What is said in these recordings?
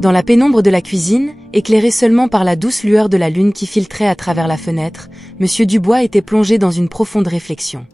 Dans la pénombre de la cuisine, éclairée seulement par la douce lueur de la lune qui filtrait à travers la fenêtre, Monsieur Dubois était plongé dans une profonde réflexion.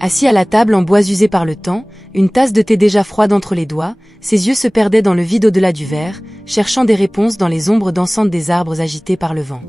Assis à la table en bois usé par le temps, une tasse de thé déjà froide entre les doigts, ses yeux se perdaient dans le vide au-delà du verre, cherchant des réponses dans les ombres dansantes des arbres agités par le vent.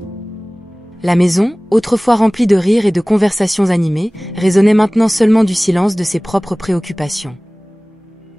La maison, autrefois remplie de rires et de conversations animées, résonnait maintenant seulement du silence de ses propres préoccupations.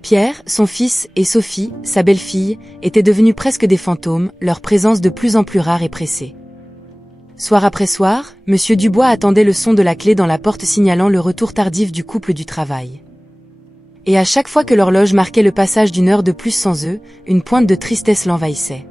Pierre, son fils, et Sophie, sa belle-fille, étaient devenus presque des fantômes, leur présence de plus en plus rare et pressée. Soir après soir, M. Dubois attendait le son de la clé dans la porte signalant le retour tardif du couple du travail. Et à chaque fois que l'horloge marquait le passage d'une heure de plus sans eux, une pointe de tristesse l'envahissait.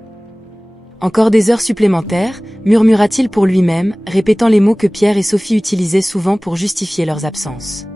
Encore des heures supplémentaires, murmura-t-il pour lui-même, répétant les mots que Pierre et Sophie utilisaient souvent pour justifier leurs absences.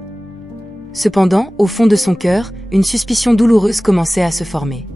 Cependant, au fond de son cœur, une suspicion douloureuse commençait à se former.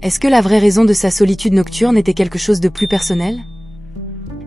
Est-ce que la vraie raison de sa solitude nocturne était quelque chose de plus personnel?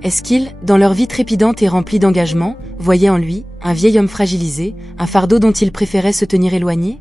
Est-ce qu'ils, dans leur vie trépidante et remplie d'engagement, voyaient en lui, un vieil homme fragilisé, un fardeau dont ils préféraient se tenir éloignés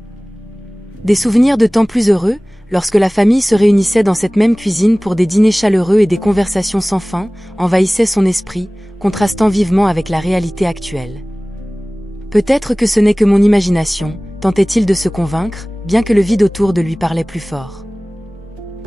Des souvenirs de temps plus heureux, lorsque la famille se réunissait dans cette même cuisine pour des dîners chaleureux et des conversations sans fin, envahissaient son esprit, contrastant vivement avec la réalité actuelle. Peut-être que ce n'est que mon imagination, tentait-il de se convaincre, bien que le vide autour de lui parlait plus fort.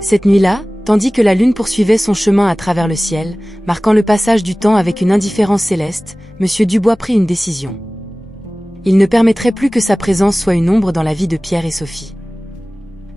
Cette nuit-là, tandis que la lune poursuivait son chemin à travers le ciel, marquant le passage du temps avec une indifférence céleste, M. Dubois prit une décision. Il ne permettrait plus que sa présence soit une ombre dans la vie de Pierre et Sophie.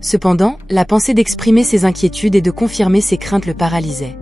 Cependant, la pensée d'exprimer ses inquiétudes et de confirmer ses craintes le paralysait.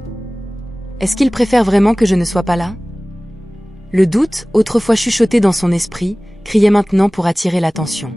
Est-ce qu'il préfère vraiment que je ne sois pas là? Le doute, autrefois chuchoté dans son esprit, criait maintenant pour attirer l'attention.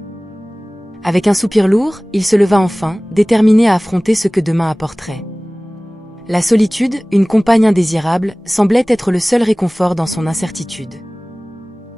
Avec un soupir lourd, il se leva enfin, déterminé à affronter ce que demain apporterait. La solitude, une compagne indésirable, semblait être le seul réconfort dans son incertitude.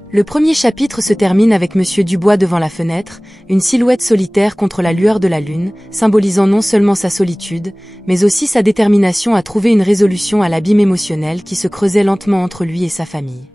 Le premier chapitre se termine avec Monsieur Dubois devant la fenêtre, une silhouette solitaire contre la lueur de la lune, symbolisant non seulement sa solitude, mais aussi sa détermination à trouver une résolution à l'abîme émotionnel qui se creusait lentement entre lui et sa famille.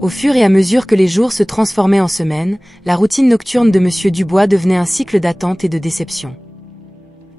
Au fur et à mesure que les jours se transformaient en semaines, la routine nocturne de M. Dubois devenait un cycle d'attente et de déception.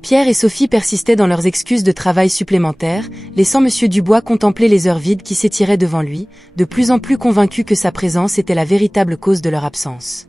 Pierre et Sophie persistaient dans leurs excuses de travail supplémentaires, laissant M. Dubois contempler les heures vides qui s'étiraient devant lui, de plus en plus convaincu que sa présence était la véritable cause de leur absence.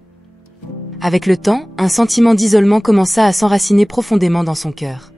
Avec le temps, un sentiment d'isolement commença à s'enraciner profondément dans son cœur.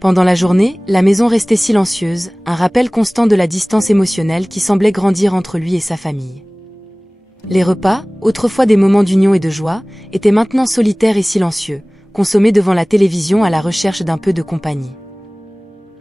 Pendant la journée, la maison restait silencieuse, un rappel constant de la distance émotionnelle qui semblait grandir entre lui et sa famille. Les repas, autrefois des moments d'union et de joie, étaient maintenant solitaires et silencieux, consommés devant la télévision à la recherche d'un peu de compagnie.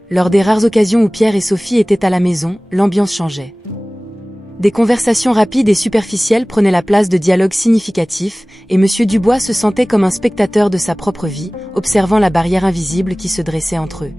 Lors des rares occasions où Pierre et Sophie étaient à la maison, l'ambiance changeait. Des conversations rapides et superficielles prenaient la place de dialogues significatifs, et M. Dubois se sentait comme un spectateur de sa propre vie, observant la barrière invisible qui se dressait entre eux.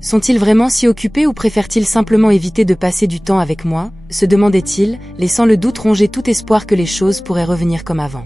Sont-ils vraiment si occupés ou préfèrent-ils simplement éviter de passer du temps avec moi? se demandait-il, laissant le doute ronger tout espoir que les choses pourraient revenir comme avant.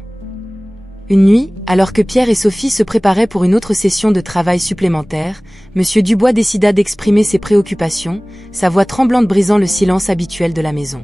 Une nuit, alors que Pierre et Sophie se préparaient pour une autre session de travail supplémentaire, M. Dubois décida d'exprimer ses préoccupations, sa voix tremblante brisant le silence habituel de la maison.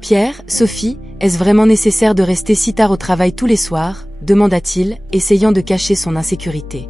Pierre, Sophie, est-ce vraiment nécessaire de rester si tard au travail tous les soirs? demanda-t-il, essayant de cacher son insécurité.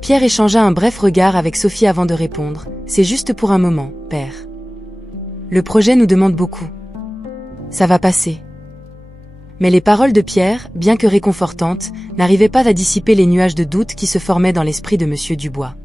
Pierre échangea un bref regard avec Sophie avant de répondre, C'est juste pour un moment, père. Le projet nous demande beaucoup. Ça va passer. Mais les paroles de Pierre, bien que réconfortantes, n'arrivaient pas à dissiper les nuages de doute qui se formaient dans l'esprit de M. Dubois.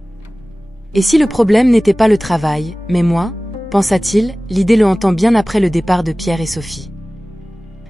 Et si le problème n'était pas le travail, mais moi, pensa-t-il, l'idée le hantant bien après le départ de Pierre et Sophie.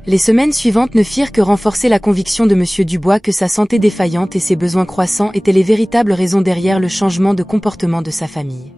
Les semaines suivantes ne firent que renforcer la conviction de M. Dubois que sa santé défaillante et ses besoins croissants étaient les véritables raisons derrière le changement de comportement de sa famille.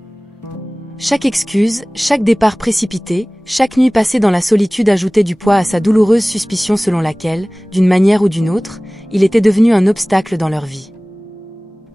Chaque excuse, chaque départ précipité, chaque nuit passée dans la solitude ajoutait du poids à sa douloureuse suspicion selon laquelle, d'une manière ou d'une autre, il était devenu un obstacle dans leur vie.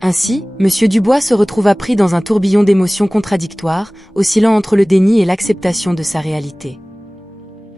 Ainsi, M. Dubois se retrouva pris dans un tourbillon d'émotions contradictoires, oscillant entre le déni et l'acceptation de sa réalité.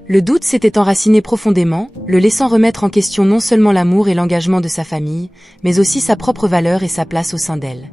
Le doute s'était enraciné profondément, le laissant remettre en question non seulement l'amour et l'engagement de sa famille, mais aussi sa propre valeur et sa place au sein d'elle.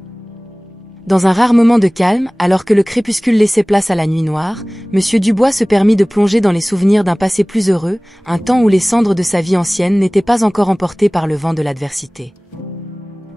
Dans un rare moment de calme, alors que le crépuscule laissait place à la nuit noire, M. Dubois se permit de plonger dans les souvenirs d'un passé plus heureux, un temps où les cendres de sa vie ancienne n'étaient pas encore emportées par le vent de l'adversité.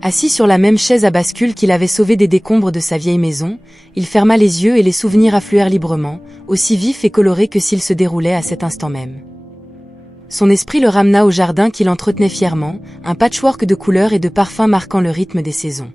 Assis sur la même chaise à bascule qu'il avait sauvé des décombres de sa vieille maison, il ferma les yeux et les souvenirs affluèrent librement, aussi vifs et colorés que s'ils se déroulaient à cet instant même. Son esprit le ramena au jardin qu'il entretenait fièrement, un patchwork de couleurs et de parfums marquant le rythme des saisons.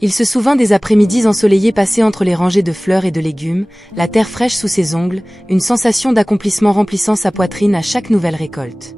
Il se souvint des après-midi ensoleillés passés entre les rangées de fleurs et de légumes, la terre fraîche sous ses ongles, une sensation d'accomplissement remplissant sa poitrine à chaque nouvelle récolte.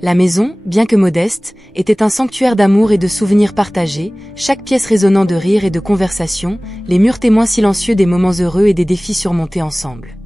La maison, bien que modeste, était un sanctuaire d'amour et de souvenirs partagés, chaque pièce résonnant de rires et de conversations, les murs témoins silencieux des moments heureux et des défis surmontés ensemble.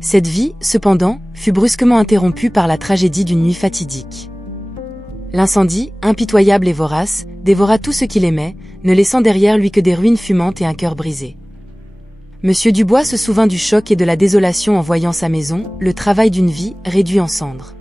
Cette vie, cependant, fut brusquement interrompue par la tragédie d'une nuit fatidique. L'incendie, impitoyable et vorace, dévora tout ce qu'il aimait, ne laissant derrière lui que des ruines fumantes et un cœur brisé. Monsieur Dubois se souvint du choc et de la désolation en voyant sa maison, le travail d'une vie, réduit en cendres.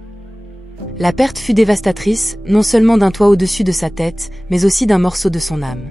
La perte fut dévastatrice, non seulement d'un toit au-dessus de sa tête, mais aussi d'un morceau de son âme.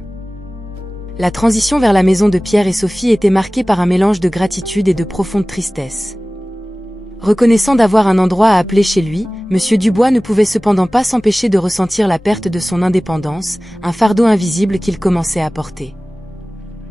La transition vers la maison de Pierre et Sophie était marquée par un mélange de gratitude et de profonde tristesse. Reconnaissant d'avoir un endroit à appeler chez lui, M. Dubois ne pouvait cependant pas s'empêcher de ressentir la perte de son indépendance, un fardeau invisible qu'il commençait à porter.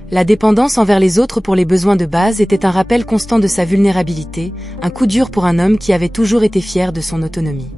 La dépendance envers les autres pour les besoins de base était un rappel constant de sa vulnérabilité, un coup dur pour un homme qui avait toujours été fier de son autonomie.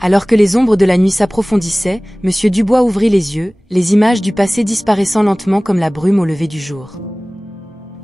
Alors que les ombres de la nuit s'approfondissaient, M. Dubois ouvrit les yeux, les images du passé disparaissant lentement comme la brume au lever du jour.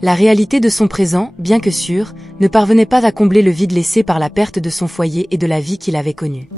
La réalité de son présent, bien que sûre, ne parvenait pas à combler le vide laissé par la perte de son foyer et de la vie qu'il avait connue.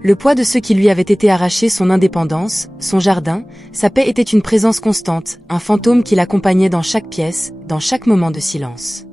Le poids de ceux qui lui avaient été arrachés son indépendance, son jardin, sa paix était une présence constante, un fantôme qui l'accompagnait dans chaque pièce, dans chaque moment de silence.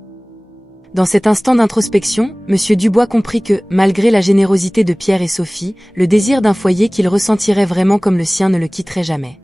Dans cet instant d'introspection, M. Dubois comprit que, malgré la générosité de Pierre et Sophie, le désir d'un foyer qu'il ressentirait vraiment comme le sien ne le quitterait jamais.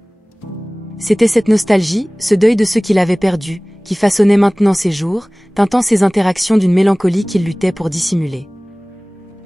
C'était cette nostalgie, ce deuil de ceux qu'il avait perdus, qui façonnait maintenant ses jours, teintant ses interactions d'une mélancolie qu'il luttait pour dissimuler.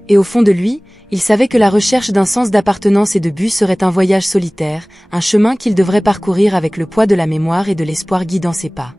Et au fond de lui, il savait que la recherche d'un sens d'appartenance et de but serait un voyage solitaire, un chemin qu'il devrait parcourir avec le poids de la mémoire et de l'espoir guidant ses pas.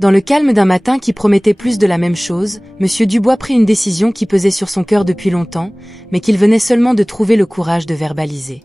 Dans le calme d'un matin qui promettait plus de la même chose, M. Dubois prit une décision qui pesait sur son cœur depuis longtemps, mais qu'il venait seulement de trouver le courage de verbaliser.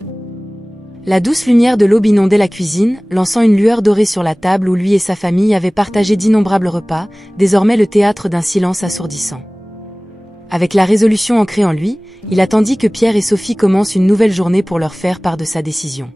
La douce lumière de l'aube inondait la cuisine, lançant une lueur dorée sur la table où lui et sa famille avaient partagé d'innombrables repas, désormais le théâtre d'un silence assourdissant. Avec la résolution ancrée en lui, il attendit que Pierre et Sophie commencent une nouvelle journée pour leur faire part de sa décision.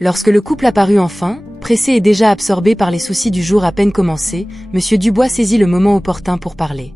Lorsque le couple apparut enfin, pressé et déjà absorbé par les soucis du jour à peine commencé, M. Dubois saisit le moment opportun pour parler.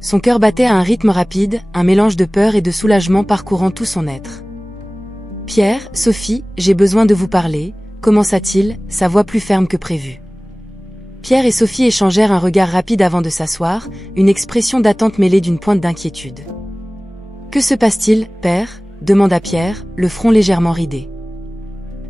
Son cœur battait à un rythme rapide, un mélange de peur et de soulagement parcourant tout son être. Pierre, Sophie, j'ai besoin de vous parler, commença-t-il, sa voix plus ferme que prévu. Pierre et Sophie échangèrent un regard rapide avant de s'asseoir, une expression d'attente mêlée d'une pointe d'inquiétude. Que se passe-t-il, père? demanda Pierre, le front légèrement ridé.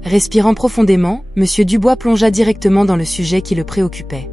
Respirant profondément, M. Dubois plongea directement dans le sujet qui le préoccupait.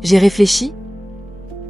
J'ai réfléchi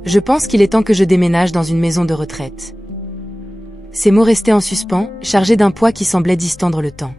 Je pense qu'il est temps que je déménage dans une maison de retraite. Ces mots restaient en suspens, chargés d'un poids qui semblait distendre le temps.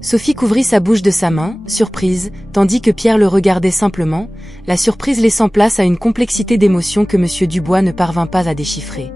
Sophie couvrit sa bouche de sa main, surprise, tandis que Pierre le regardait simplement, la surprise laissant place à une complexité d'émotions que M. Dubois ne parvint pas à déchiffrer.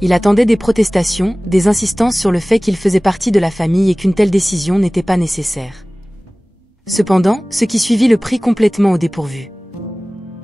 Il attendait des protestations, des insistances sur le fait qu'il faisait partie de la famille et qu'une telle décision n'était pas nécessaire. Cependant, ce qui suivit le prit complètement au dépourvu.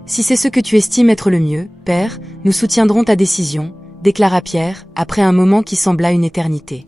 Si c'est ce que tu estimes être le mieux, Père, nous soutiendrons ta décision, déclara Pierre, après un moment qui sembla une éternité.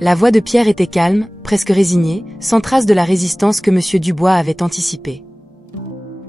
La voix de Pierre était calme, presque résignée, sans trace de la résistance que M. Dubois avait anticipée.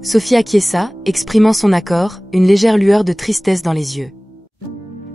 Sophie acquiesça, exprimant son accord, une légère lueur de tristesse dans les yeux.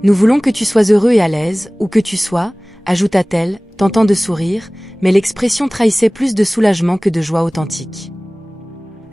Nous voulons que tu sois heureux et à l'aise, où que tu sois, ajouta-t-elle, tentant de sourire, mais l'expression trahissait plus de soulagement que de joie authentique.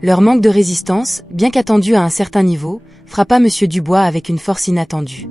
Leur manque de résistance, bien qu'attendu à un certain niveau, frappa M. Dubois avec une force inattendue.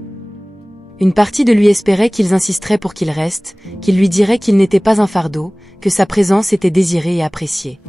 Une partie de lui espérait qu'ils insisteraient pour qu'il reste, qu'ils lui diraient qu'il n'était pas un fardeau, que sa présence était désirée et appréciée.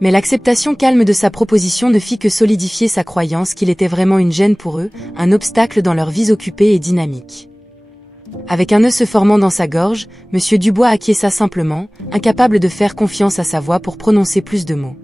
Mais l'acceptation calme de sa proposition ne fit que solidifier sa croyance qu'il était vraiment une gêne pour eux, un obstacle dans leur vie occupée et dynamique. Avec un nœud se formant dans sa gorge, M. Dubois acquiesça simplement, incapable de faire confiance à sa voix pour prononcer plus de mots.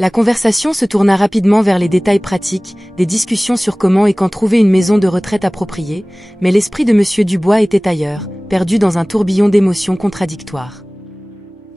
La conversation se tourna rapidement vers les détails pratiques, des discussions sur comment et quand trouver une maison de retraite appropriée, mais l'esprit de M. Dubois était ailleurs, perdu dans un tourbillon d'émotions contradictoires.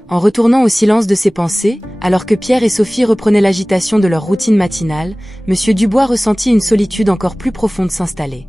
En retournant au silence de ses pensées, alors que Pierre et Sophie reprenaient l'agitation de leur routine matinale, M. Dubois ressentit une solitude encore plus profonde s'installer.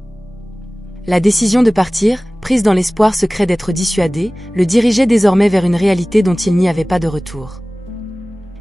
La décision de partir, prise dans l'espoir secret d'être dissuadé, le dirigeait désormais vers une réalité dont il n'y avait pas de retour.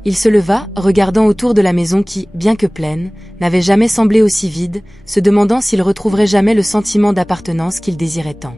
Il se leva, regardant autour de la maison qui, bien que pleine, n'avait jamais semblé aussi vide, se demandant s'il retrouverait jamais le sentiment d'appartenance qu'il désirait tant.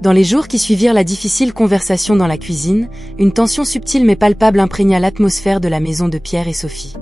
Dans les jours qui suivirent la difficile conversation dans la cuisine, une tension subtile mais palpable imprégna l'atmosphère de la maison de Pierre et Sophie.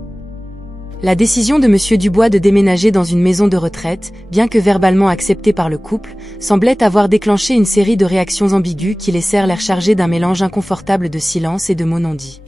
La décision de M. Dubois de déménager dans une maison de retraite, bien que verbalement acceptée par le couple, semblait avoir déclenché une série de réactions ambiguës qui laissèrent l'air chargé d'un mélange inconfortable de silence et de mots non dits.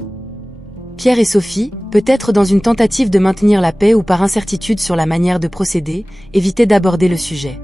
Pierre et Sophie, peut-être dans une tentative de maintenir la paix ou par incertitude sur la manière de procéder, évitaient d'aborder le sujet.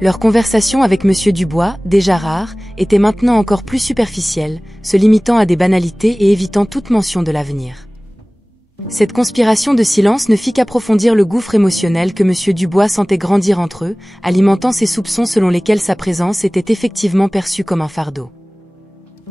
Leur conversation avec M. Dubois, déjà rare, était maintenant encore plus superficielle, se limitant à des banalités et évitant toute mention de l'avenir. Cette conspiration de silence ne fit qu'approfondir le gouffre émotionnel que M. Dubois sentait grandir entre eux, alimentant ses soupçons selon lesquels sa présence était effectivement perçue comme un fardeau.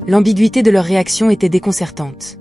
L'ambiguïté de leur réaction était déconcertante.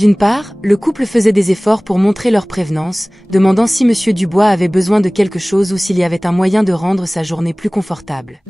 D'une part, le couple faisait des efforts pour montrer leur prévenance, demandant si M. Dubois avait besoin de quelque chose ou s'il y avait un moyen de rendre sa journée plus confortable.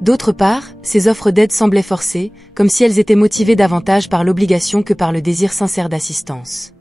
D'autre part, ces offres d'aide semblaient forcées, comme si elles étaient motivées davantage par l'obligation que par le désir sincère d'assistance.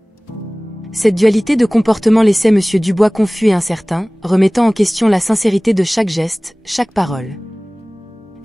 Cette dualité de comportement laissait M. Dubois confus et incertain, remettant en question la sincérité de chaque geste, chaque parole.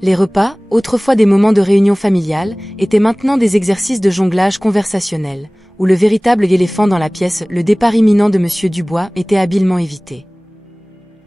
Les repas, autrefois des moments de réunion familiale, étaient maintenant des exercices de jonglage conversationnel, où le véritable éléphant dans la pièce, le départ imminent de M. Dubois, était habilement évité.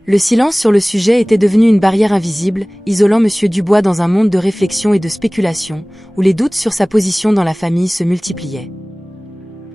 Le silence sur le sujet était devenu une barrière invisible, isolant M. Dubois dans un monde de réflexion et de spéculation, où les doutes sur sa position dans la famille se multipliaient.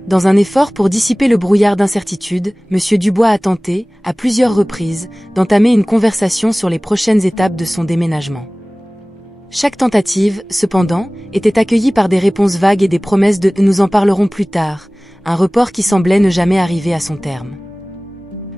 Dans un effort pour dissiper le brouillard d'incertitude, M. Dubois a tenté, à plusieurs reprises, d'entamer une conversation sur les prochaines étapes de son déménagement. Chaque tentative, cependant, était accueillie par des réponses vagues et des promesses de ⁇ nous en parlerons plus tard ⁇ un report qui semblait ne jamais arriver à son terme.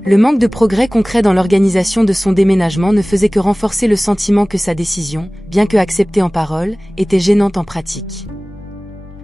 Le manque de progrès concret dans l'organisation de son déménagement ne faisait que renforcer le sentiment que sa décision, bien que acceptée en parole, était gênante en pratique.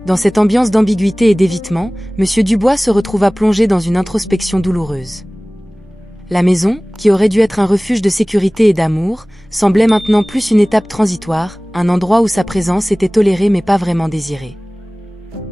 Dans cette ambiance d'ambiguïté et d'évitement, M. Dubois se retrouva plongé dans une introspection douloureuse. La maison, qui aurait dû être un refuge de sécurité et d'amour, semblait maintenant plus une étape transitoire, un endroit où sa présence était tolérée mais pas vraiment désirée.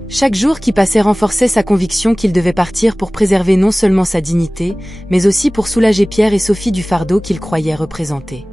Chaque jour qui passait renforçait sa conviction qu'il devait partir pour préserver non seulement sa dignité, mais aussi pour soulager Pierre et Sophie du fardeau qu'il croyait représenter.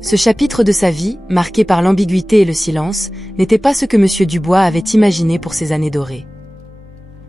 Ce chapitre de sa vie, marqué par l'ambiguïté et le silence, n'était pas ce que M. Dubois avait imaginé pour ces années dorées.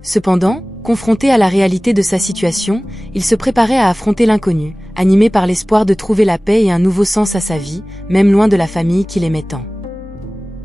Cependant, confronté à la réalité de sa situation, il se préparait à affronter l'inconnu, animé par l'espoir de trouver la paix et un nouveau sens à sa vie, même loin de la famille qu'il aimait tant.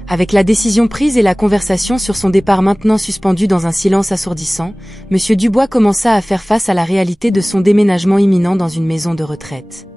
Avec la décision prise et la conversation sur son départ maintenant suspendue dans un silence assourdissant, M. Dubois commença à faire face à la réalité de son déménagement imminent dans une maison de retraite.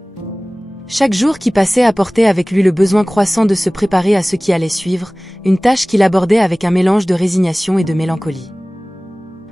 Chaque jour qui passait apportait avec lui le besoin croissant de se préparer à ce qui allait suivre, une tâche qu'il abordait avec un mélange de résignation et de mélancolie.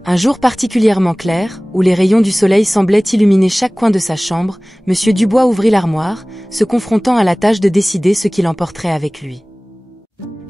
Un jour particulièrement clair, où les rayons du soleil semblaient illuminer chaque coin de sa chambre, M. Dubois ouvrit l'armoire, se confrontant à la tâche de décider ce qu'il emporterait avec lui.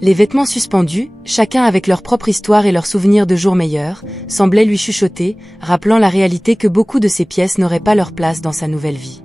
Les vêtements suspendus, chacun avec leur propre histoire et leurs souvenirs de jours meilleurs, semblaient lui chuchoter, rappelant la réalité que beaucoup de ces pièces n'auraient pas leur place dans sa nouvelle vie.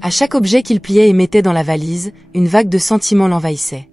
À chaque objet qu'il pliait et mettait dans la valise, une vague de sentiments l'envahissait.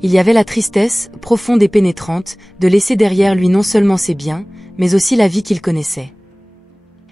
Il y avait la tristesse, profonde et pénétrante, de laisser derrière lui non seulement ses biens, mais aussi la vie qu'il connaissait.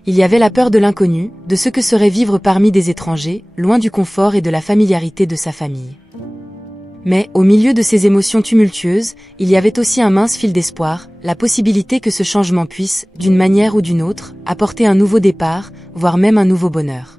Il y avait la peur de l'inconnu, de ce que serait vivre parmi des étrangers, loin du confort et de la familiarité de sa famille. Mais, au milieu de ces émotions tumultueuses, il y avait aussi un mince fil d'espoir, la possibilité que ce changement puisse, d'une manière ou d'une autre, apporter un nouveau départ, voire même un nouveau bonheur.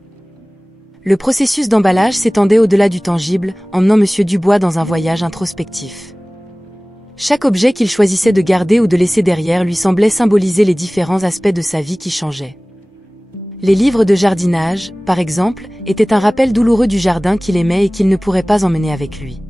Le processus d'emballage s'étendait au-delà du tangible, emmenant M. Dubois dans un voyage introspectif. Chaque objet qu'il choisissait de garder ou de laisser derrière lui semblait symboliser les différents aspects de sa vie qui changeaient. Les livres de jardinage, par exemple, étaient un rappel douloureux du jardin qu'il aimait et qu'il ne pourrait pas emmener avec lui.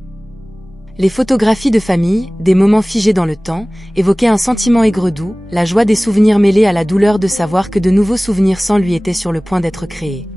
Les photographies de famille, des moments figés dans le temps, évoquaient un sentiment aigre doux, la joie des souvenirs mêlés à la douleur de savoir que de nouveaux souvenirs sans lui étaient sur le point d'être créés.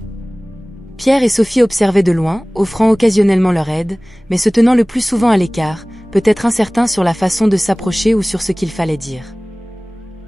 Pierre et Sophie observaient de loin, offrant occasionnellement leur aide, mais se tenant le plus souvent à l'écart, peut-être incertains sur la façon de s'approcher ou sur ce qu'il fallait dire.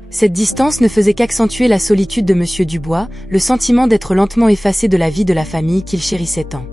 Cette distance ne faisait qu'accentuer la solitude de M. Dubois, le sentiment d'être lentement effacé de la vie de la famille qu'il chérissait tant.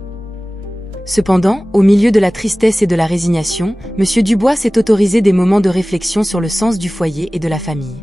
Cependant, au milieu de la tristesse et de la résignation, M. Dubois s'est autorisé des moments de réflexion sur le sens du foyer et de la famille.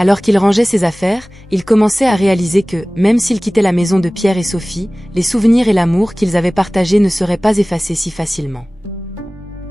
Alors qu'il rangeait ses affaires, il commençait à réaliser que, même s'il quittait la maison de Pierre et Sophie, les souvenirs et l'amour qu'ils avaient partagés ne seraient pas effacés si facilement.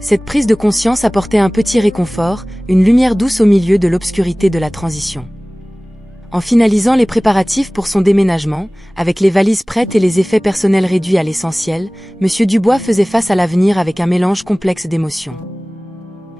Cette prise de conscience apportait un petit réconfort, une lumière douce au milieu de l'obscurité de la transition. En finalisant les préparatifs pour son déménagement, avec les valises prêtes et les effets personnels réduits à l'essentiel, M. Dubois faisait face à l'avenir avec un mélange complexe d'émotions.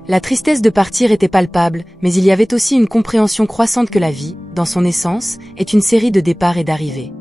La tristesse de partir était palpable, mais il y avait aussi une compréhension croissante que la vie, dans son essence, est une série de départs et d'arrivées.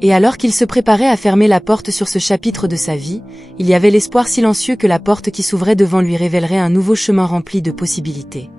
Et alors qu'il se préparait à fermer la porte sur ce chapitre de sa vie, il y avait l'espoir silencieux que la porte qui s'ouvrait devant lui révélerait un nouveau chemin rempli de possibilités.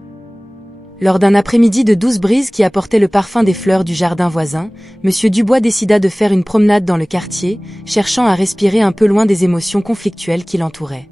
Lors d'un après-midi de douce brise qui apportait le parfum des fleurs du jardin voisin, M. Dubois décida de faire une promenade dans le quartier, cherchant à respirer un peu loin des émotions conflictuelles qui l'entouraient.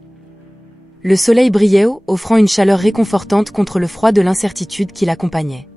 Le soleil brillait haut, offrant une chaleur réconfortante contre le froid de l'incertitude qui l'accompagnait.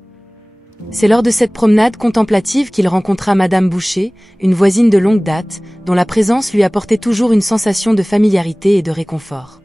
C'est lors de cette promenade contemplative qu'il rencontra Madame Boucher, une voisine de longue date, dont la présence lui apportait toujours une sensation de familiarité et de réconfort.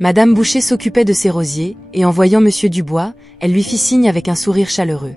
Madame Boucher s'occupait de ses rosiers, et en voyant Monsieur Dubois, elle lui fit signe avec un sourire chaleureux.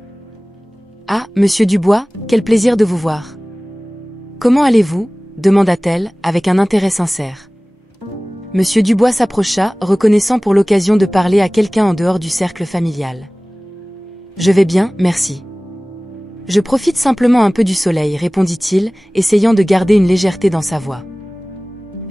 Ah, Monsieur Dubois, quel plaisir de vous voir. Comment allez-vous? demanda-t-elle, avec un intérêt sincère. Monsieur Dubois s'approcha, reconnaissant pour l'occasion de parler à quelqu'un en dehors du cercle familial. Je vais bien, merci. Je profite simplement un peu du soleil, répondit-il, essayant de garder une légèreté dans sa voix.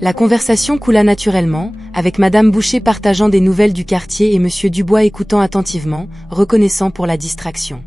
La conversation coula naturellement, avec Madame Boucher partageant des nouvelles du quartier et Monsieur Dubois écoutant attentivement, reconnaissant pour la distraction.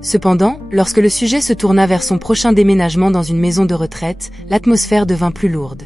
Cependant, lorsque le sujet se tourna vers son prochain déménagement dans une maison de retraite, l'atmosphère devint plus lourde.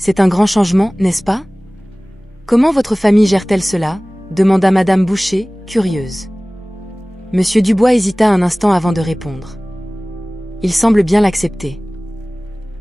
C'est un grand changement, n'est-ce pas? Comment votre famille gère-t-elle cela? demanda Madame Boucher, curieuse. Monsieur Dubois hésita un instant avant de répondre. Il semble bien l'accepter.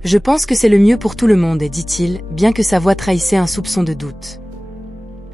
Je pense que c'est le mieux pour tout le monde, dit-il, bien que sa voix trahissait un soupçon de doute.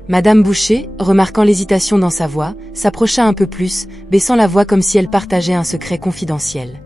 Madame Boucher, remarquant l'hésitation dans sa voix, s'approcha un peu plus, baissant la voix comme si elle partageait un secret confidentiel.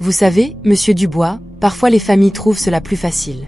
Vous savez, monsieur Dubois, parfois les familles trouvent cela plus facile.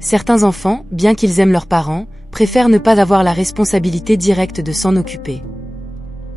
Certains enfants, bien qu'ils aiment leurs parents, préfèrent ne pas avoir la responsabilité directe de s'en occuper.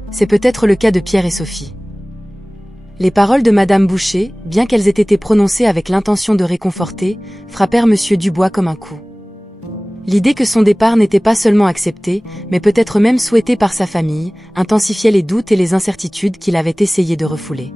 C'est peut-être le cas de Pierre et Sophie. Les paroles de Madame Boucher, bien qu'elles aient été prononcées avec l'intention de réconforter, frappèrent Monsieur Dubois comme un coup. L'idée que son départ n'était pas seulement accepté, mais peut-être même souhaité par sa famille, intensifiait les doutes et les incertitudes qu'il avait essayé de refouler.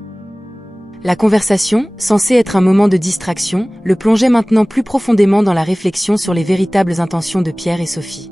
La conversation, censée être un moment de distraction, le plongeait maintenant plus profondément dans la réflexion sur les véritables intentions de Pierre et Sophie.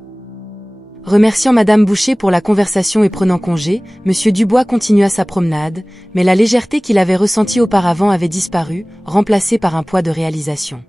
Remerciant Madame Boucher pour la conversation et prenant congé, Monsieur Dubois continua sa promenade, mais la légèreté qu'il avait ressentie auparavant avait disparu, remplacée par un poids de réalisation.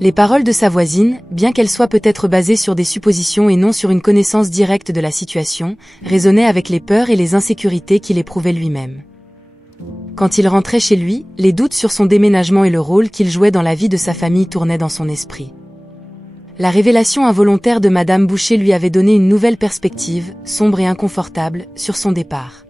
Les paroles de sa voisine, bien qu'elles soient peut-être basées sur des suppositions et non sur une connaissance directe de la situation, résonnaient avec les peurs et les insécurités qu'il éprouvait lui-même. Quand il rentrait chez lui, les doutes sur son déménagement et le rôle qu'il jouait dans la vie de sa famille tournaient dans son esprit. La révélation involontaire de Madame Boucher lui avait donné une nouvelle perspective, sombre et inconfortable, sur son départ.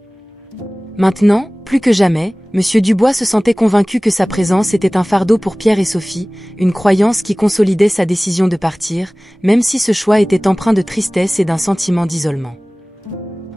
Maintenant, plus que jamais, M. Dubois se sentait convaincu que sa présence était un fardeau pour Pierre et Sophie, une croyance qui consolidait sa décision de partir, même si ce choix était empreint de tristesse et d'un sentiment d'isolement.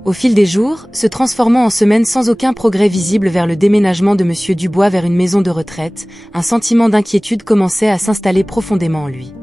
Au fil des jours, se transformant en semaines sans aucun progrès visible vers le déménagement de M. Dubois vers une maison de retraite, un sentiment d'inquiétude commençait à s'installer profondément en lui.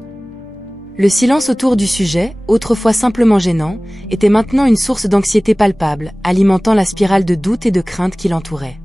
Le silence autour du sujet, autrefois simplement gênant, était maintenant une source d'anxiété palpable, alimentant la spirale de doute et de crainte qui l'entourait.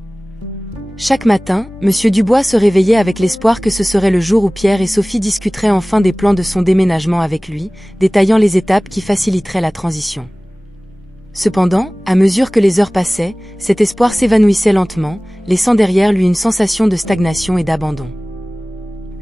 Chaque matin, M. Dubois se réveillait avec l'espoir que ce serait le jour où Pierre et Sophie discuteraient enfin des plans de son déménagement avec lui, détaillant les étapes qui faciliteraient la transition. Cependant, à mesure que les heures passaient, cet espoir s'évanouissait lentement, laissant derrière lui une sensation de stagnation et d'abandon.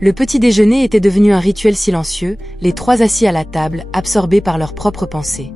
Le petit déjeuner était devenu un rituel silencieux, les trois assis à la table, absorbés par leurs propres pensées.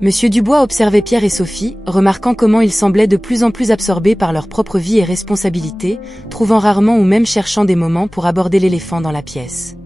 Monsieur Dubois observait Pierre et Sophie, remarquant comment ils semblaient de plus en plus absorbés par leur propre vie et responsabilités, trouvant rarement ou même cherchant des moments pour aborder l'éléphant dans la pièce.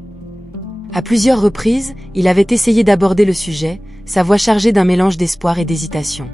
À plusieurs reprises, il avait essayé d'aborder le sujet, sa voix chargée d'un mélange d'espoir et d'hésitation.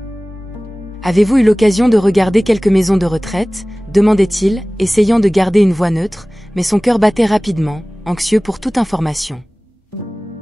Avez-vous eu l'occasion de regarder quelques maisons de retraite? demandait-il, essayant de garder une voix neutre, mais son cœur battait rapidement, anxieux pour toute information.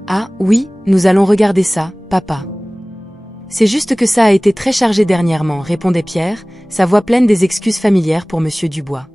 Ah, oui, nous allons regarder ça, papa. C'est juste que ça a été très chargé dernièrement, répondait Pierre, sa voix pleine des excuses familières pour monsieur Dubois.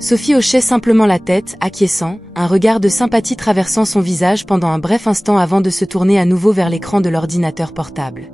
Sophie hochait simplement la tête, acquiesçant, un regard de sympathie traversant son visage pendant un bref instant avant de se tourner à nouveau vers l'écran de l'ordinateur portable.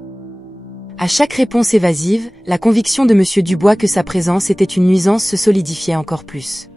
À chaque réponse évasive, la conviction de M. Dubois que sa présence était une nuisance se solidifiait encore plus.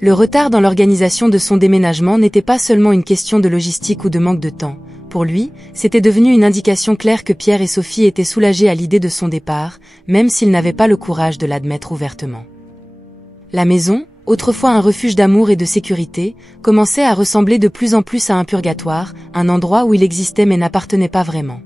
Le retard dans l'organisation de son déménagement n'était pas seulement une question de logistique ou de manque de temps. Pour lui, c'était devenu une indication claire que Pierre et Sophie étaient soulagés à l'idée de son départ, même s'ils n'avaient pas le courage de l'admettre ouvertement. La maison, autrefois un refuge d'amour et de sécurité, commençait à ressembler de plus en plus à un purgatoire, un endroit où il existait mais n'appartenait pas vraiment.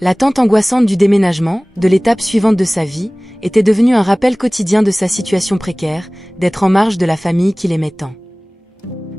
L'attente angoissante du déménagement, de l'étape suivante de sa vie, était devenue un rappel quotidien de sa situation précaire, d'être en marge de la famille qu'il aimait tant.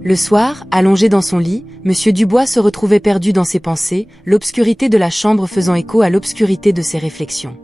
Le soir, allongé dans son lit, M. Dubois se retrouvait perdu dans ses pensées, l'obscurité de la chambre faisant écho à l'obscurité de ses réflexions.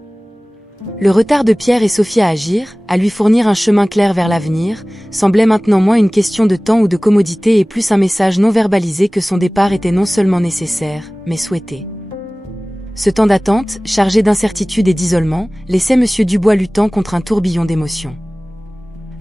Le retard de Pierre et Sophie à agir, à lui fournir un chemin clair vers l'avenir, semblait maintenant moins une question de temps ou de commodité et plus un message non verbalisé que son départ était non seulement nécessaire, mais souhaité. Ce temps d'attente, chargé d'incertitude et d'isolement, laissait M. Dubois luttant contre un tourbillon d'émotions.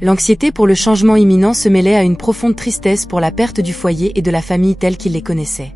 L'anxiété pour le changement imminent se mêlait à une profonde tristesse pour la perte du foyer et de la famille telle qu'il les connaissait.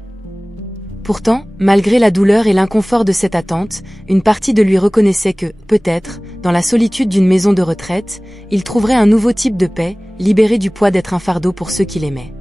Pourtant, malgré la douleur et l'inconfort de cette attente, une partie de lui reconnaissait que, peut-être, dans la solitude d'une maison de retraite, il trouverait un nouveau type de paix, libéré du poids d'être un fardeau pour ceux qu'il aimait.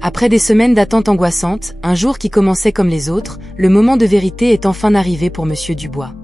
Après des semaines d'attente angoissante, un jour qui commençait comme les autres, le moment de vérité est enfin arrivé pour Monsieur Dubois.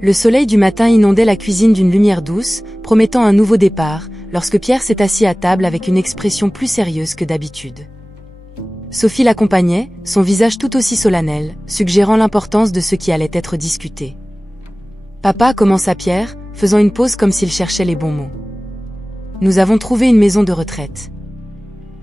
Le soleil du matin inondait la cuisine d'une lumière douce, promettant un nouveau départ, lorsque Pierre s'est assis à table avec une expression plus sérieuse que d'habitude. Sophie l'accompagnait, son visage tout aussi solennel, suggérant l'importance de ce qui allait être discuté. Papa commença Pierre, faisant une pause comme s'il cherchait les bons mots. Nous avons trouvé une maison de retraite.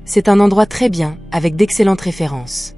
C'est un endroit très bien, avec d'excellentes références.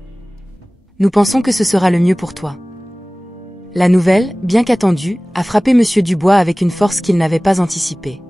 Nous pensons que ce sera le mieux pour toi. La nouvelle, bien qu'attendue, a frappé M. Dubois avec une force qu'il n'avait pas anticipée.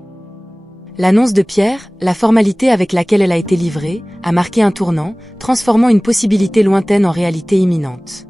L'annonce de Pierre, la formalité avec laquelle elle a été livrée, a marqué un tournant, transformant une possibilité lointaine en réalité imminente.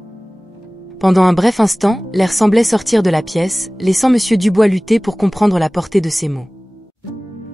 Pendant un bref instant, l'air semblait sortir de la pièce, laissant M. Dubois lutter pour comprendre la portée de ses mots.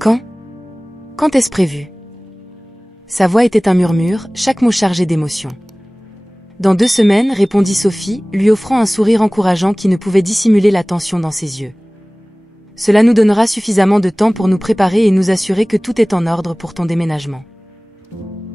Quand? Quand est-ce prévu? Sa voix était un murmure, chaque mot chargé d'émotion. Dans deux semaines, répondit Sophie, lui offrant un sourire encourageant qui ne pouvait dissimuler la tension dans ses yeux. Cela nous donnera suffisamment de temps pour nous préparer et nous assurer que tout est en ordre pour ton déménagement.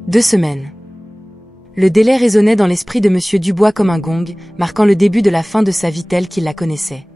Deux semaines. Le délai résonnait dans l'esprit de M. Dubois comme un gong, marquant le début de la fin de sa vie telle qu'il la connaissait.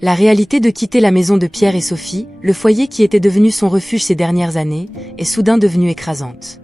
La réalité de quitter la maison de Pierre et Sophie, le foyer qui était devenu son refuge ces dernières années, est soudain devenue écrasante.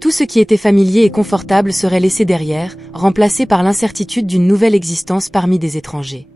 Tout ce qui était familier et confortable serait laissé derrière, remplacé par l'incertitude d'une nouvelle existence parmi des étrangers.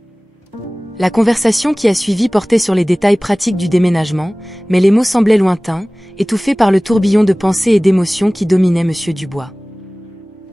La conversation qui a suivi portait sur les détails pratiques du déménagement, mais les mots semblaient lointains, étouffés par le tourbillon de pensées et d'émotions qui dominait M. Dubois.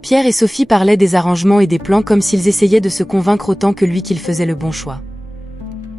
Pierre et Sophie parlaient des arrangements et des plans comme s'ils essayaient de se convaincre autant que lui qu'il faisait le bon choix.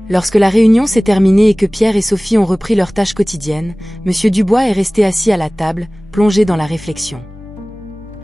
Lorsque la réunion s'est terminée et que Pierre et Sophie ont repris leurs tâches quotidiennes, M. Dubois est resté assis à la table, plongé dans la réflexion.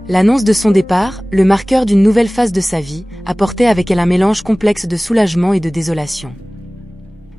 L'annonce de son départ, le marqueur d'une nouvelle phase de sa vie, apportait avec elle un mélange complexe de soulagement et de désolation.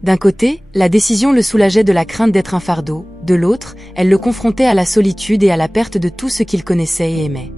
D'un côté, la décision le soulageait de la crainte d'être un fardeau, de l'autre, elle le confrontait à la solitude et à la perte de tout ce qu'il connaissait et aimait.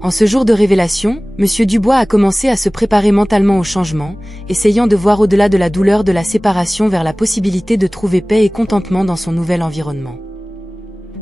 En ce jour de révélation, M. Dubois a commencé à se préparer mentalement au changement, essayant de voir au-delà de la douleur de la séparation vers la possibilité de trouver paix et contentement dans son nouvel environnement.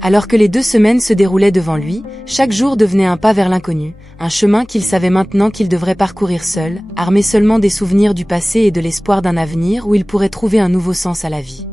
Alors que les deux semaines se déroulaient devant lui, chaque jour devenait un pas vers l'inconnu, un chemin qu'il savait maintenant qu'il devrait parcourir seul, armé seulement des souvenirs du passé et de l'espoir d'un avenir où il pourrait trouver un nouveau sens à la vie.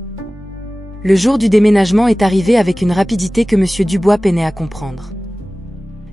Le jour du déménagement est arrivé avec une rapidité que M. Dubois peinait à comprendre.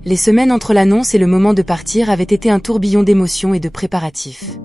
Les semaines entre l'annonce et le moment de partir avaient été un tourbillon d'émotions et de préparatifs.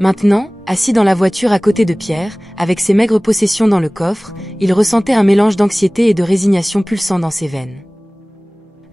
Maintenant, assis dans la voiture à côté de Pierre, avec ses maigres possessions dans le coffre, il ressentait un mélange d'anxiété et de résignation pulsant dans ses veines.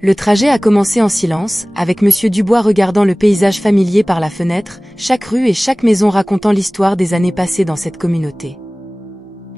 Le trajet a commencé en silence, avec Monsieur Dubois regardant le paysage familier par la fenêtre, chaque rue et chaque maison racontant l'histoire des années passées dans cette communauté.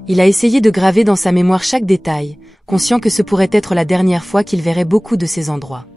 Il a essayé de graver dans sa mémoire chaque détail, conscient que ce pourrait être la dernière fois qu'il verrait beaucoup de ces endroits.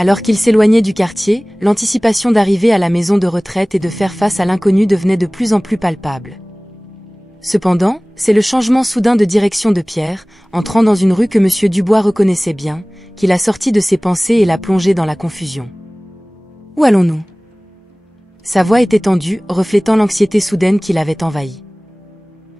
Alors qu'il s'éloignait du quartier, l'anticipation d'arriver à la maison de retraite et de faire face à l'inconnu devenait de plus en plus palpable. Cependant, c'est le changement soudain de direction de Pierre, entrant dans une rue que M. Dubois reconnaissait bien, qui l'a sorti de ses pensées et l'a plongé dans la confusion. Où allons-nous? Sa voix était tendue, reflétant l'anxiété soudaine qui l'avait envahi.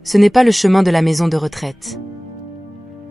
Ce n'est pas le chemin de la maison de retraite.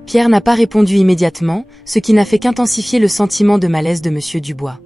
Pierre n'a pas répondu immédiatement, ce qui n'a fait qu'intensifier le sentiment de malaise de M. Dubois.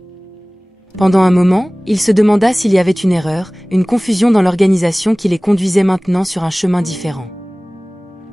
Pendant un moment, il se demanda s'il y avait une erreur, une confusion dans l'organisation qui les conduisait maintenant sur un chemin différent.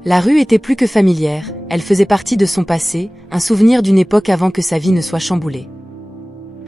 La rue était plus que familière, elle faisait partie de son passé, un souvenir d'une époque avant que sa vie ne soit chamboulée.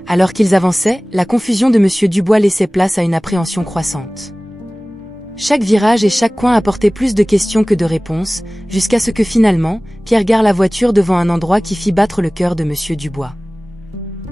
Alors qu'ils avançaient, la confusion de M. Dubois laissait place à une appréhension croissante. Chaque virage et chaque coin apportait plus de questions que de réponses, jusqu'à ce que finalement, Pierre gare la voiture devant un endroit qui fit battre le cœur de M. Dubois.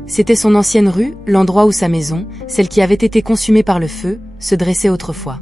C'était son ancienne rue, l'endroit où sa maison, celle qui avait été consumée par le feu, se dressait autrefois.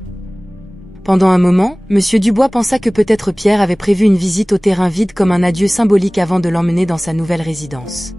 Pendant un moment, M. Dubois pensa que peut-être Pierre avait prévu une visite au terrain vide comme un adieu symbolique avant de l'emmener dans sa nouvelle résidence.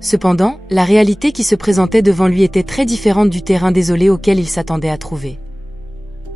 Cependant, la réalité qui se présentait devant lui était très différente du terrain désolé auquel il s'attendait à trouver.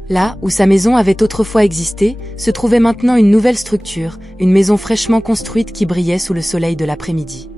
Là où sa maison avait autrefois existé, se trouvait maintenant une nouvelle structure, une maison fraîchement construite qui brillait sous le soleil de l'après-midi.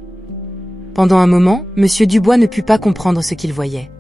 Pendant un moment, M. Dubois ne put pas comprendre ce qu'il voyait.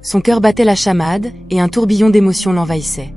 Son cœur battait la chamade, et un tourbillon d'émotions l'envahissait.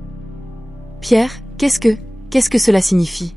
Pierre, qu'est-ce que, qu'est-ce que cela signifie?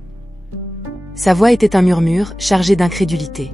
Sa voix était un murmure, chargé d'incrédulité.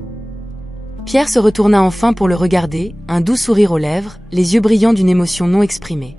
Pierre se retourna enfin pour le regarder, un doux sourire aux lèvres, les yeux brillants d'une émotion non exprimée.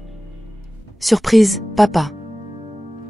Surprise, papa.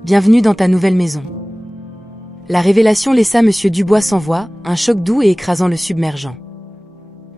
Bienvenue dans ta nouvelle maison. La révélation laissa Monsieur Dubois sans voix, un choc doux et écrasant le submergent.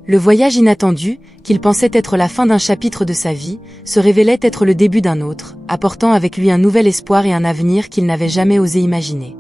Le voyage inattendu, qu'il pensait être la fin d'un chapitre de sa vie, se révélait être le début d'un autre, apportant avec lui un nouvel espoir et un avenir qu'il n'avait jamais osé imaginer.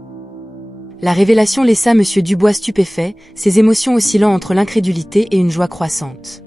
La révélation laissa Monsieur Dubois stupéfait, ses émotions oscillant entre l'incrédulité et une joie croissante.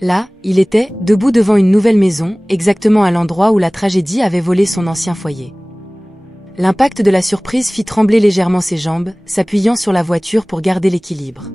Là, il était, debout devant une nouvelle maison, exactement à l'endroit où la tragédie avait volé son ancien foyer. L'impact de la surprise fit trembler légèrement ses jambes, s'appuyant sur la voiture pour garder l'équilibre.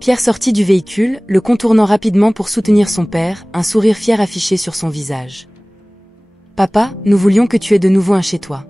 Pierre sortit du véhicule, le contournant rapidement pour soutenir son père, un sourire fier affiché sur son visage. Papa, nous voulions que tu aies de nouveau un chez toi.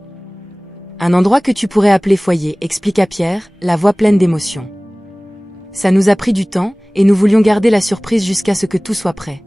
Un endroit que tu pourrais appeler foyer, expliqua Pierre, la voix pleine d'émotion. Ça nous a pris du temps, et nous voulions garder la surprise jusqu'à ce que tout soit prêt.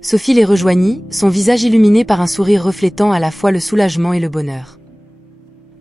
Sophie les rejoignit, son visage illuminé par un sourire reflétant à la fois le soulagement et le bonheur.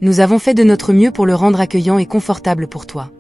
Nous avons fait de notre mieux pour le rendre accueillant et confortable pour toi.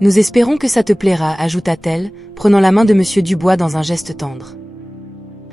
Nous espérons que ça te plaira, ajouta-t-elle, prenant la main de M. Dubois dans un geste tendre.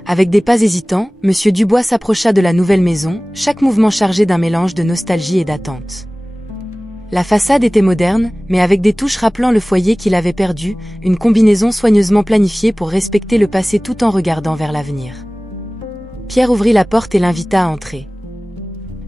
Avec des pas hésitants, M. Dubois s'approcha de la nouvelle maison, chaque mouvement chargé d'un mélange de nostalgie et d'attente. La façade était moderne, mais avec des touches rappelant le foyer qu'il avait perdu, une combinaison soigneusement planifiée pour respecter le passé tout en regardant vers l'avenir. Pierre ouvrit la porte et l'invita à entrer.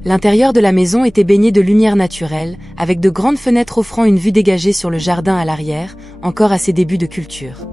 L'intérieur de la maison était baigné de lumière naturelle, avec de grandes fenêtres offrant une vue dégagée sur le jardin à l'arrière, encore à ses débuts de culture.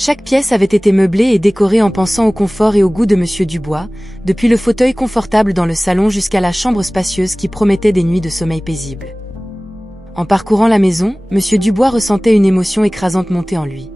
Chaque pièce avait été meublée et décorée en pensant au confort et au goût de Monsieur Dubois, depuis le fauteuil confortable dans le salon jusqu'à la chambre spacieuse qui promettait des nuits de sommeil paisible. En parcourant la maison, Monsieur Dubois ressentait une émotion écrasante monter en lui.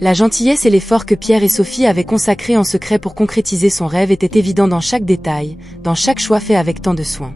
La gentillesse et l'effort que Pierre et Sophie avaient consacrés en secret pour concrétiser son rêve étaient évidents dans chaque détail, dans chaque choix fait avec tant de soin.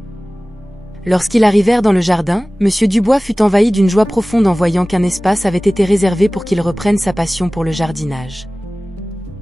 Lorsqu'ils arrivèrent dans le jardin, M. Dubois fut envahi d'une joie profonde en voyant qu'un espace avait été réservé pour qu'il reprenne sa passion pour le jardinage.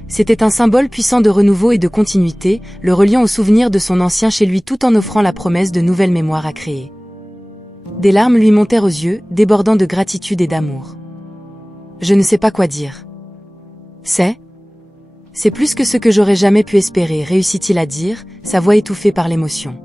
C'était un symbole puissant de renouveau et de continuité, le reliant au souvenir de son ancien chez lui tout en offrant la promesse de nouvelles mémoires à créer. Des larmes lui montèrent aux yeux, débordant de gratitude et d'amour. Je ne sais pas quoi dire. C'est C'est plus que ce que j'aurais jamais pu espérer, réussit-il à dire, sa voix étouffée par l'émotion.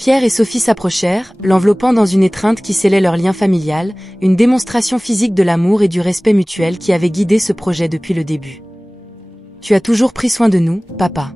Pierre et Sophie s'approchèrent, l'enveloppant dans une étreinte qui scellait leur lien familial, une démonstration physique de l'amour et du respect mutuel qui avait guidé ce projet depuis le début. Tu as toujours pris soin de nous, papa.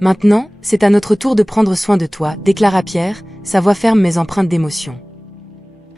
Maintenant, c'est à notre tour de prendre soin de toi, déclara Pierre, sa voix ferme mais empreinte d'émotion.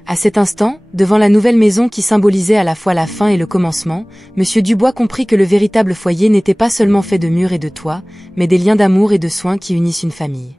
À cet instant, devant la nouvelle maison qui symbolisait à la fois la fin et le commencement, Monsieur Dubois comprit que le véritable foyer n'était pas seulement fait de murs et de toits, mais des liens d'amour et de soins qui unissent une famille.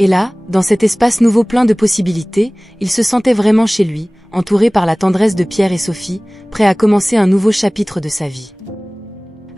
Et là, dans cet espace nouveau plein de possibilités, il se sentait vraiment chez lui, entouré par la tendresse de Pierre et Sophie, prêt à commencer un nouveau chapitre de sa vie.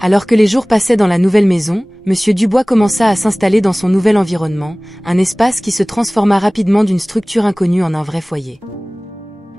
Alors que les jours passaient dans la nouvelle maison, Monsieur Dubois commença à s'installer dans son nouvel environnement, un espace qui se transforma rapidement d'une structure inconnue en un vrai foyer.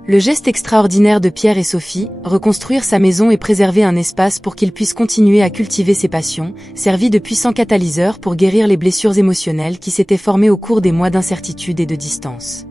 Le geste extraordinaire de Pierre et Sophie, reconstruire sa maison et préserver un espace pour qu'ils puissent continuer à cultiver ses passions, servit de puissant catalyseur pour guérir les blessures émotionnelles qui s'étaient formées au cours des mois d'incertitude et de distance.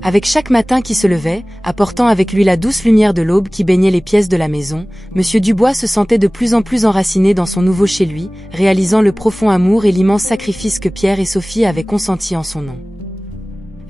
Avec chaque matin qui se levait, apportant avec lui la douce lumière de l'aube qui baignait les pièces de la maison, Monsieur Dubois se sentait de plus en plus enraciné dans son nouveau chez lui, réalisant le profond amour et l'immense sacrifice que Pierre et Sophie avaient consenti en son nom.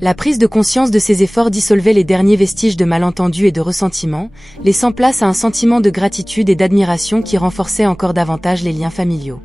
La prise de conscience de ces efforts dissolvait les derniers vestiges de malentendu et de ressentiment, laissant place à un sentiment de gratitude et d'admiration qui renforçait encore davantage les liens familiaux.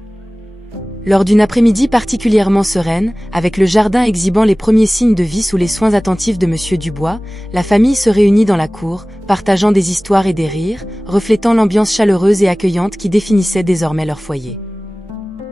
Lors d'une après-midi particulièrement sereine, avec le jardin exhibant les premiers signes de vie sous les soins attentifs de Monsieur Dubois, la famille se réunit dans la cour, partageant des histoires et des rires, reflétant l'ambiance chaleureuse et accueillante qui définissait désormais leur foyer.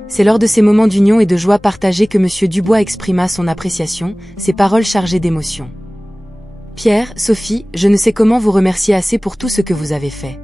C'est lors de ces moments d'union et de joie partagée que M. Dubois exprima son appréciation, ses paroles chargées d'émotion. Pierre, Sophie, je ne sais comment vous remercier assez pour tout ce que vous avez fait.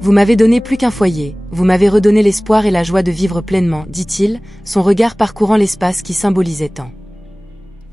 Vous m'avez donné plus qu'un foyer, vous m'avez redonné l'espoir et la joie de vivre pleinement, dit-il, son regard parcourant l'espace qui symbolisait tant.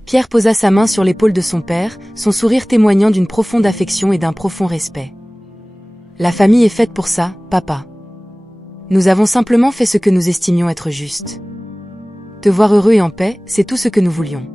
Pierre posa sa main sur l'épaule de son père, son sourire témoignant d'une profonde affection et d'un profond respect. La famille est faite pour ça, papa. Nous avons simplement fait ce que nous estimions être juste. Te voir heureux et en paix, c'est tout ce que nous voulions.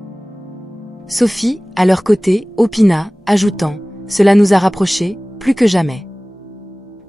Sophie, à leur côté, opina, ajoutant, Cela nous a rapprochés, plus que jamais.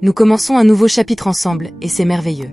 Nous commençons un nouveau chapitre ensemble, et c'est merveilleux.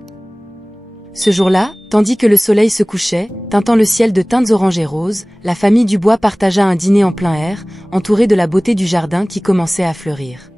Ce jour-là, tandis que le soleil se couchait, teintant le ciel de teintes oranges et roses, la famille Dubois partagea un dîner en plein air, entouré de la beauté du jardin qui commençait à fleurir.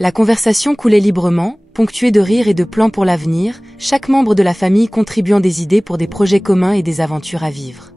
La conversation coulait librement, ponctuée de rires et de plans pour l'avenir, chaque membre de la famille contribuant des idées pour des projets communs et des aventures à vivre.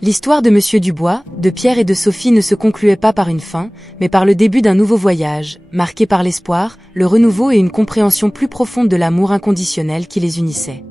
L'histoire de Monsieur Dubois, de Pierre et de Sophie ne se concluait pas par une fin, mais par le début d'un nouveau voyage, marqué par l'espoir, le renouveau et une compréhension plus profonde de l'amour inconditionnel qui les unissait.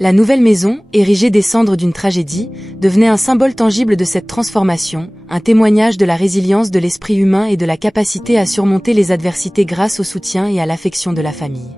La nouvelle maison, érigée des cendres d'une tragédie, devenait un symbole tangible de cette transformation, un témoignage de la résilience de l'esprit humain et de la capacité à surmonter les adversités grâce au soutien et à l'affection de la famille.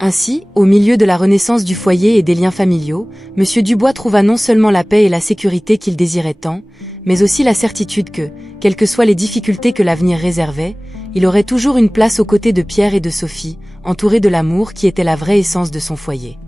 Ainsi, au milieu de la renaissance du foyer et des liens familiaux, M. Dubois trouva non seulement la paix et la sécurité qu'il désirait tant, mais aussi la certitude que, quelles que soient les difficultés que l'avenir réservait, il aurait toujours une place aux côtés de Pierre et de Sophie, entouré de l'amour qui était la vraie essence de son foyer.